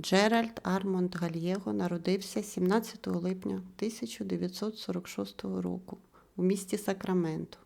Джеральд Армонд Гальєго народився 17 липня 1946 року у місті Сакраменто.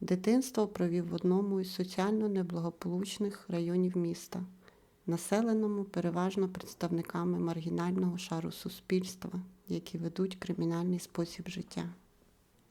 Дитинство провів в одному із соціально неблагополучних районів міста, населеному переважно представниками маргінального шару суспільства, які ведуть кримінальний спосіб життя.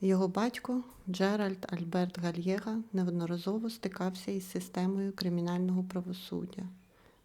Його батько Джеральд Альберт Гальєга неодноразово стикався із системою кримінального правосуддя.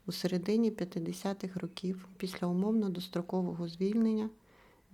У середині 50-х років, після умовно дострокового звільнення,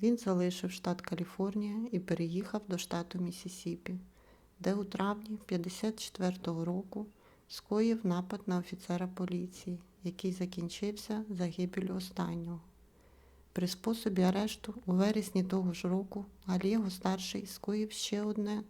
він залишив штат Каліфорнія і переїхав до штату Міссісіпі, де у травні 54-го року скоїв напад на офіцера поліції, який закінчився загибелю останнього. При способі арешту у вересні того ж року Галєго старший скоїв ще одне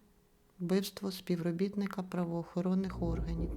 вбивство співробітника правоохоронних органів,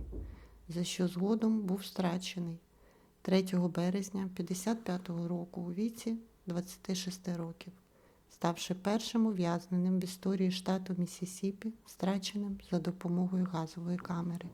за що згодом був страчений 3 березня 55-го року у віці 26 років, ставши першим ув'язненим в історії штату Міссісіпі, страченим за допомогою газової камери.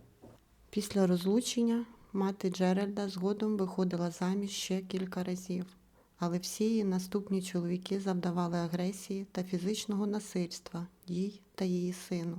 Після розлучення мати Джеральда згодом виходила заміж ще кілька разів, але всі її наступні чоловіки завдавали агресії та фізичного насильства їй та її сину,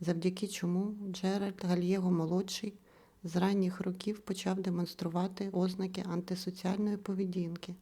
завдяки чому Джеральд Гальєго молодший з ранніх років почав демонструвати ознаки антисоціальної поведінки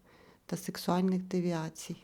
та сексуальних девіацій.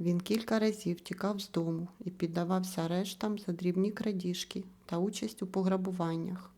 Він кілька разів тікав з дому і піддавався арештам за дрібні крадіжки та участь у пограбуваннях.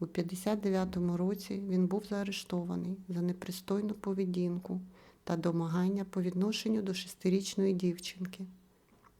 У 59-му році він був заарештований за непристойну поведінку та домагання по відношенню до шестирічної дівчинки.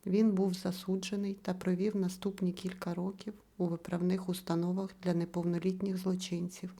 Він був засуджений та провів наступні кілька років у виправних установах для неповнолітніх злочинців.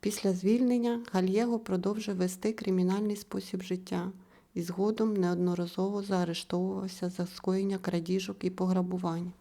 Після звільнення Гальєго продовжив вести кримінальний спосіб життя і згодом неодноразово заарештовувався за скоєння крадіжок і пограбувань.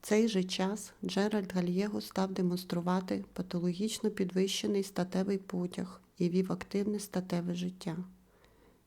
В цей же час Джеральд Гальєго став демонструвати патологічно підвищений статевий потяг і вів активне статеве життя.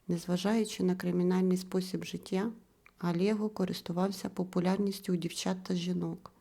Незважаючи на кримінальний спосіб життя, Гальєго користувався популярністю у дівчат та жінок,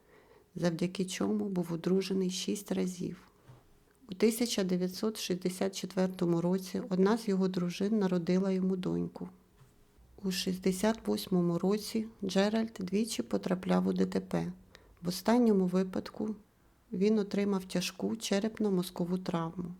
завдяки чому був одружений шість разів. У 1964 році одна з його дружин народила йому доньку. У 68 році Джеральд двічі потрапляв у ДТП. В останньому випадку він отримав тяжку черепно-мозкову травму,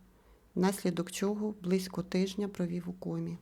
внаслідок чого близько тижня провів у комі.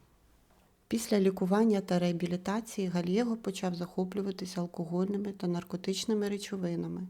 Після лікування та реабілітації Гальєго почав захоплюватися алкогольними та наркотичними речовинами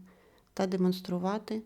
та демонструвати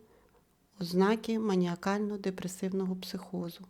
ознаки маніакально-депресивного психозу.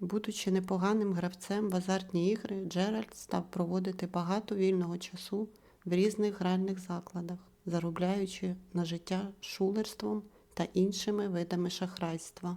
Будучи непоганим гравцем в азартні ігри, Джеральд став проводити багато вільного часу в різних гральних закладах, заробляючи на життя шулерством та іншими видами шахрайства.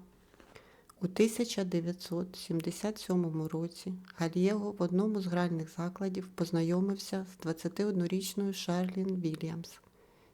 У 1977 році Гальєго в одному з гральних закладів познайомився з 21-річною Шарлін Вільямс,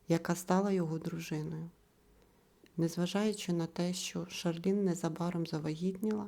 яка стала його дружиною. Незважаючи на те, що Шарлін незабаром завагітніла,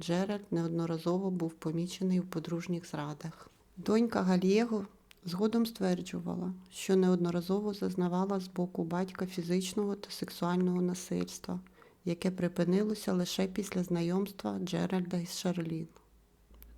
Джеральд неодноразово був помічений у подружніх зрадах. Донька Гальєго згодом стверджувала, що неодноразово зазнавала з боку батька фізичного та сексуального насильства, яке припинилося лише після знайомства Джеральда із Шарлін.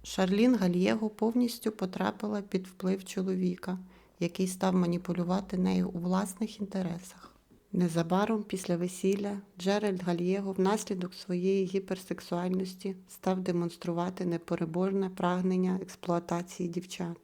Шарлін Гальєго повністю потрапила під вплив чоловіка, який став маніпулювати нею у власних інтересах. Незабаром після весілля Джеральд Гальєго внаслідок своєї гіперсексуальності став демонструвати непереборне прагнення експлуатації дівчат,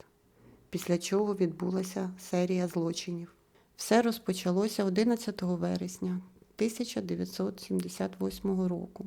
після чого відбулася серія злочинів. Все розпочалося 11 вересня 1978 року,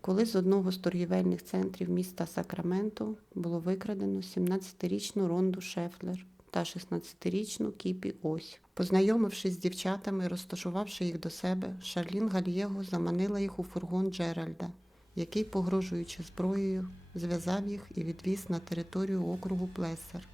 коли з одного з торгівельних центрів міста Сакраменто було викрадено 17-річну Ронду Шефлер та 16-річну Кіпі Ось. Познайомившись з дівчатами розташувавши їх до себе, Шарлін Гальєго заманила їх у фургон Джеральда, який, погрожуючи зброєю, зв'язав їх і відвіз на територію округу Плесер,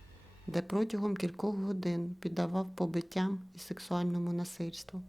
де протягом кількох годин піддавав побиттям і сексуальному насильству,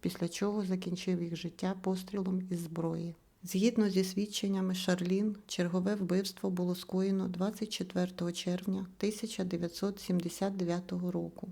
після чого закінчив їх життя пострілом із зброї. Згідно зі свідченнями Шарлін, чергове вбивство було скоєно 24 червня 1979 року,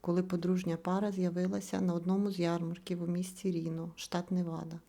коли подружня пара з'явилася на одному з ярмарків у місті Ріно, штат Невада,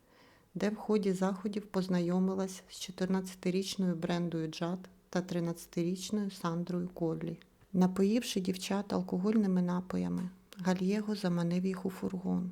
де в ході заходів познайомилась з 14-річною Брендою Джад та 13-річною Сандрою Коллі. Напоївши дівчат алкогольними напоями, Гальєго заманив їх у фургон,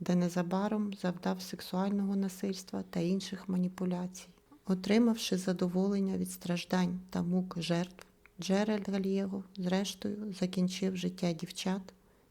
де незабаром завдав сексуального насильства та інших маніпуляцій. Отримавши задоволення від страждань та мук жертв, Джеральд Гальєго, зрештою, закінчив життя дівчат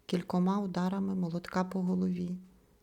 кількома ударами молотка по голові,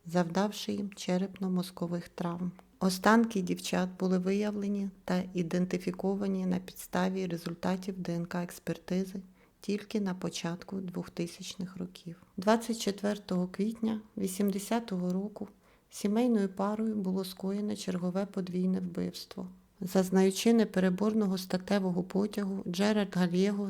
завдавши їм черепно-мозкових травм. Останки дівчат були виявлені та ідентифіковані на підставі результатів ДНК-експертизи тільки на початку 2000-х років. 24 квітня 80-го року сімейною парою було скоєно чергове подвійне вбивство. Зазнаючи непереборного статевого потягу, Джеральд Гальєго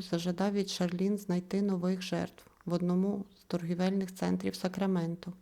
зажадав від Шарлін знайти нових жертв в одному з торгівельних центрів Сакраменто.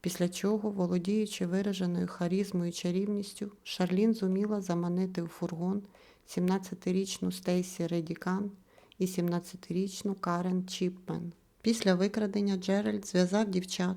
Після чого, володіючи вираженою харізмою і чарівністю, Шарлін зуміла заманити у фургон 17-річну Стейсі Редікан і 17-річну Карен Чіпмен. Після викрадення Джеральд зв'язав дівчат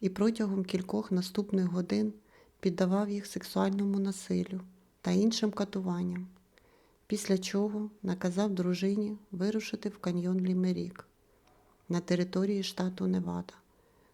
і протягом кількох наступних годин піддавав їх сексуальному насиллю та іншим катуванням, після чого наказав дружині вирушити в каньйон Лімерік на території штату Невада,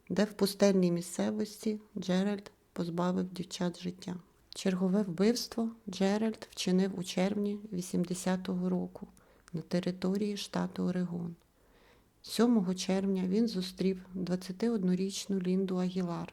де в пустельній місцевості Джеральд позбавив дівчат життя. Чергове вбивство Джеральд вчинив у червні 80-го року на території штату Орегон. 7 червня він зустрів 21-річну Лінду Агілар,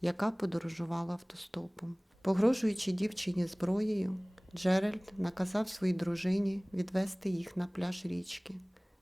яка подорожувала автостопом. Погрожуючи дівчині зброєю, Джеральд наказав своїй дружині відвести їх на пляж річки,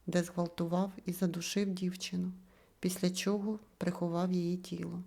де зґвалтував і задушив дівчину, після чого приховав її тіло.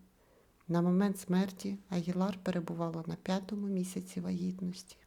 На момент смерті Агілар перебувала на п'ятому місяці вагітності.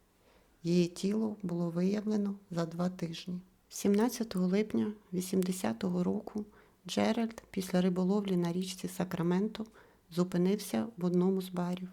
Її тіло було виявлено за два тижні. 17 липня 80-го року Джеральд після риболовлі на річці Сакраменто зупинився в одному з барів,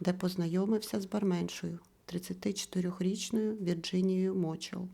де познайомився з барменшою 34-річною Вірджинією Мочел.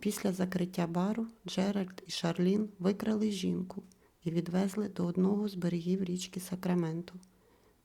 Після закриття бару Джеральд і Шарлін викрали жінку і відвезли до одного з берегів річки Сакраменто,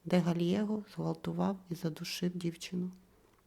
де Гальєго зґвалтував і задушив дівчину,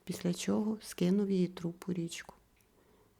після чого скинув її труп у річку.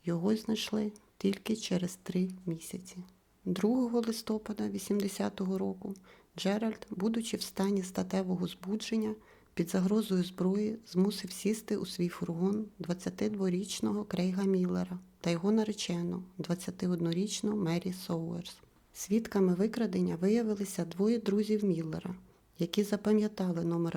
Його знайшли тільки через три місяці. 2 листопада 80-го року Джеральд, будучи в стані статевого збудження, під загрозою зброї змусив сісти у свій фургон 22-річного Крейга Міллера та його наречену 21-річну Мері Соуерс. Свідками викрадення виявилися двоє друзів Міллера, які запам'ятали номер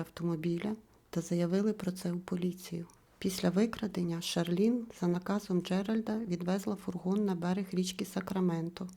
автомобіля та заявили про це у поліцію. Після викрадення Шарлін за наказом Джеральда відвезла фургон на берег річки Сакраменто,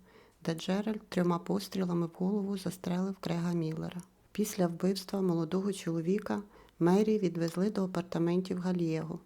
де Джеральд трьома пострілами в голову застрелив Крега Міллера. Після вбивства молодого чоловіка Мері відвезли до апартаментів Гальєго,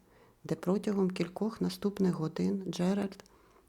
де протягом кількох наступних годин Джеральд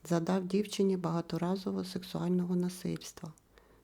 задав дівчині багаторазового сексуального насильства.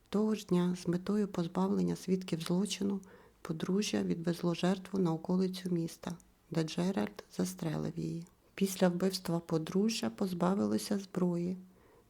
Того ж дня з метою позбавлення свідків злочину подружжя відвезло жертву на околицю міста, де Джеральд застрелив її. Після вбивства подружжя позбавилося зброї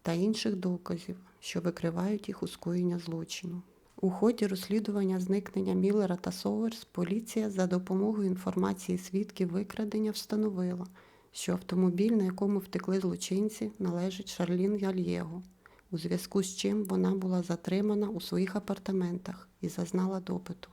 та інших доказів, що викривають їх у скоєння злочину. У ході розслідування зникнення Міллера та Соверс поліція за допомогою інформації свідків викрадення встановила, що автомобіль, на якому втекли злочинці, належить Шарлін Гальєго, у зв'язку з чим вона була затримана у своїх апартаментах і зазнала допиту.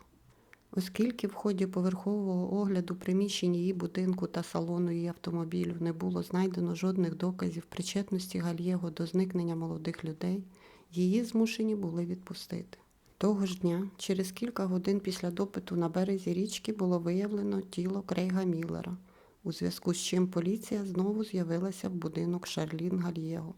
Оскільки в ході поверхового огляду приміщень її будинку та салону її автомобілю не було знайдено жодних доказів причетності Гальєго до зникнення молодих людей, її змушені були відпустити. Того ж дня, через кілька годин після допиту на березі річки було виявлено тіло Крейга Міллера, у зв'язку з чим поліція знову з'явилася в будинок Шарлін Гальєго.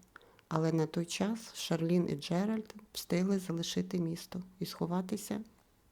Але на той час Шарлін і Джеральд встигли залишити місто і сховатися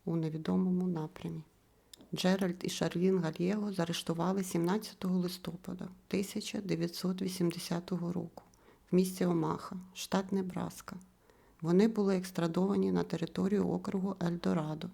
у невідомому напрямі. Джеральд і Шарлін Гальєго заарештували 17 листопада 1980 року в місті Омаха, штат Небраска. Вони були екстрадовані на територію округу Ельдорадо,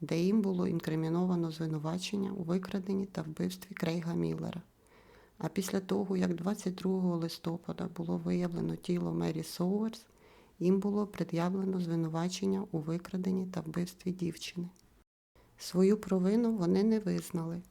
де їм було інкриміновано звинувачення у викраденні та вбивстві Крейга Міллера. А після того, як 22 листопада було виявлено тіло Мері Соуерс, їм було пред'явлено звинувачення у викраденні та вбивстві дівчини. Свою провину вони не визнали.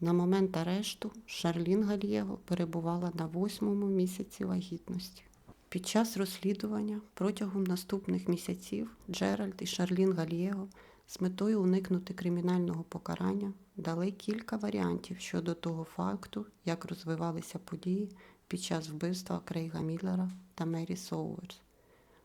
На момент арешту Шарлін Гальєго перебувала на восьмому місяці вагітності. Під час розслідування протягом наступних місяців Джеральд і Шарлін Гальєго з метою уникнути кримінального покарання дали кілька варіантів щодо того факту, як розвивалися події під час вбивства Крейга Міллера та Мері Соуерс,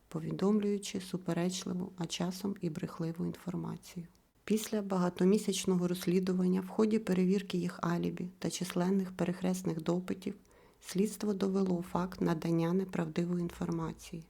повідомлюючи суперечливу, а часом і брехливу інформацію. Після багатомісячного розслідування в ході перевірки їх алібі та численних перехресних допитів слідство довело факт надання неправдивої інформації,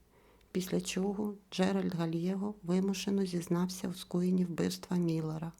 після чого Джеральд Гальєго вимушено зізнався у скоєнні вбивства Міллера,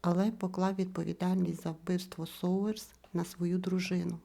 але поклав відповідальність за вбивство Соуерс на свою дружину,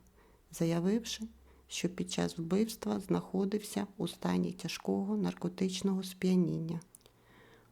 заявивши, що під час вбивства знаходився у стані тяжкого наркотичного сп'яніння.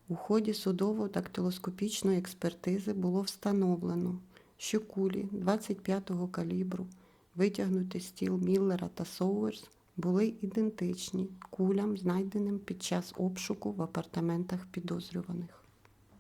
У ході судово-дактилоскопічної експертизи було встановлено, що кулі 25-го калібру, витягнуті з тіл Міллера та Соуерс, були ідентичні кулям, знайденим під час обшуку в апартаментах підозрюваних.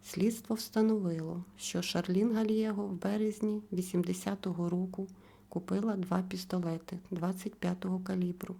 Слідство встановило, що Шарлін Гальєго в березні 80-го року купила два пістолети 25-го калібру,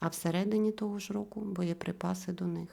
а всередині того ж року боєприпаси до них.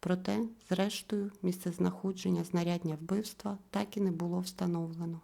Проте, зрештою, місцезнаходження знарядня вбивства так і не було встановлено.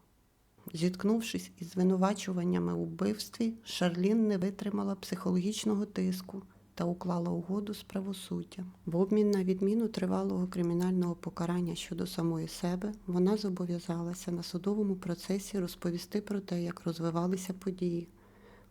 Зіткнувшись із звинувачуваннями у вбивстві, Шарлін не витримала психологічного тиску та уклала угоду з правосуддям. В обмін на відміну тривалого кримінального покарання щодо самої себе, вона зобов'язалася на судовому процесі розповісти про те, як розвивалися події,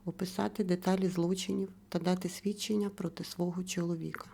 описати деталі злочинів та дати свідчення проти свого чоловіка.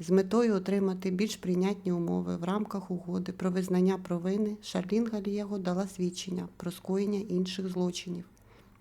З метою отримати більш прийнятні умови в рамках угоди про визнання провини Шарлін Галієго дала свідчення про скоєння інших злочинів,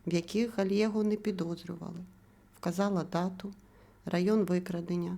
в яких Галієго не підозрювали, вказала дату, район викрадення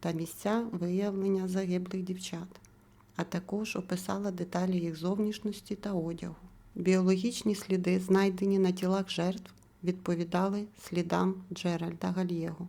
та місця виявлення загиблих дівчат, а також описала деталі їх зовнішності та одягу. Біологічні сліди, знайдені на тілах жертв, відповідали слідам Джеральда Гальєго.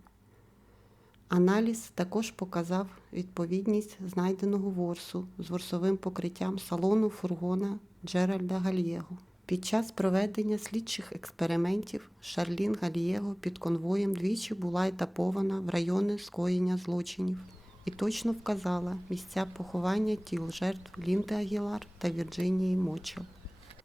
Аналіз також показав відповідність знайденого ворсу з ворсовим покриттям салону фургона Джеральда Гальєго. Під час проведення слідчих експериментів Шарлін Гальєго під конвоєм двічі була етапована в райони скоєння злочинів і точно вказала місця поховання тіл жертв Лінди Агілар та Вірджинії Мочел.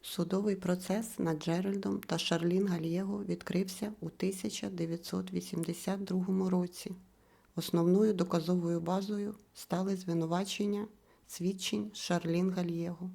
Судовий процес над Джеральдом та Шарлін Гальєго відкрився у 1982 році. Основною доказовою базою стали звинувачення свідчень Шарлін Гальєго,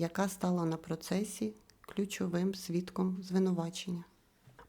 яка стала на процесі ключовим свідком звинувачення.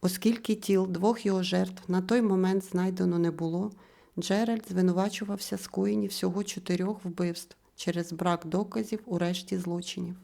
Оскільки тіл двох його жертв на той момент знайдено не було, Джеральд звинувачувався скоєнні всього чотирьох вбивств через брак доказів у решті злочинів.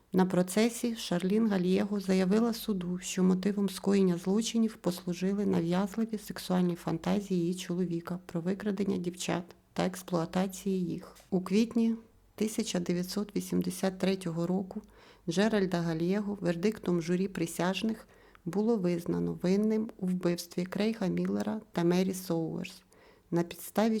На процесі Шарлін Гальєго заявила суду, що мотивом скоєння злочинів послужили нав'язливі сексуальні фантазії її чоловіка про викрадення дівчат та експлуатації їх. У квітні 1983 року Джеральда Гальєго вердиктом журі присяжних було визнано винним у вбивстві Крейга Міллера та Мері Соуерс, на підставі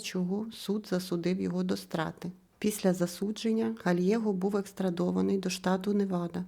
чого суд засудив його до страти. Після засудження Гальєго був екстрадований до штату Невада,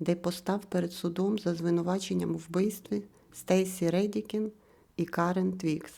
де постав перед судом за звинуваченням у вбивстві Стейсі Редікін і Карен Твікс.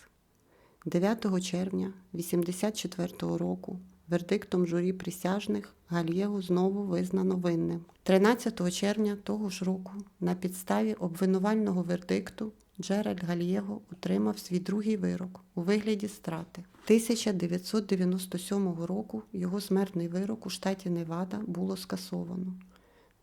9 червня 1984 року вердиктом журі присяжних Гальєгу знову визнано винним. 13 червня того ж року на підставі обвинувального вердикту Джеральд Гальєго отримав свій другий вирок у вигляді страти. 1997 року його смертний вирок у штаті Невада було скасовано.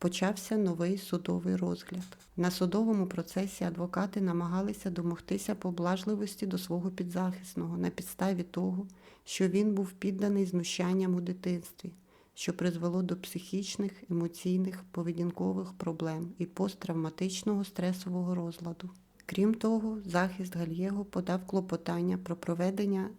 Почався новий судовий розгляд. На судовому процесі адвокати намагалися домогтися поблажливості до свого підзахисного на підставі того, що він був підданий знущанням у дитинстві, що призвело до психічних, емоційних, поведінкових проблем і посттравматичного стресового розладу. Крім того, захист Гальєго подав клопотання про проведення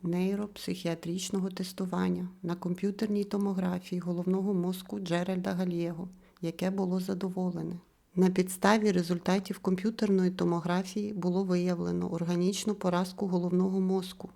нейропсихіатричного тестування на комп'ютерній томографії головного мозку Джеральда Гальєго, яке було задоволене. На підставі результатів комп'ютерної томографії було виявлено органічну поразку головного мозку,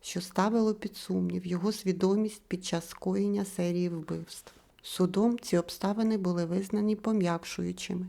що ставило під сумнів його свідомість під час скоєння серії вбивств. Судом ці обставини були визнані пом'якшуючими.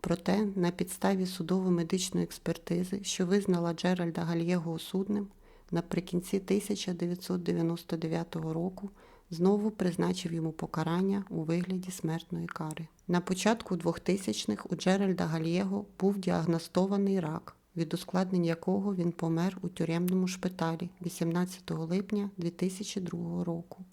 Проте на підставі судово-медичної експертизи, що визнала Джеральда Гальєго осудним, наприкінці 1999 року знову призначив йому покарання у вигляді смертної кари. На початку 2000-х у Джеральда Гальєго був діагностований рак, від ускладнень якого він помер у тюремному шпиталі 18 липня 2002 року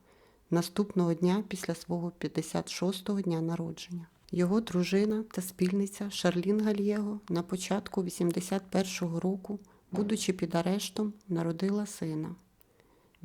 наступного дня після свого 56-го дня народження. Його дружина та спільниця Шарлін Гальєго на початку 81-го року, будучи під арештом, народила сина.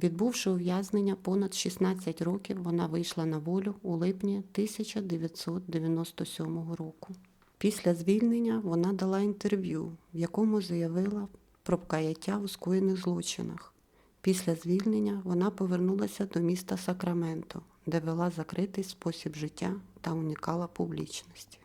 Відбувши ув'язнення понад 16 років, вона вийшла на волю у липні 1997 року. Після звільнення вона дала інтерв'ю, в якому заявила про каяття у скоєних злочинах. Після звільнення вона повернулася до міста Сакраменто, де вела закритий спосіб життя та уникала публічності.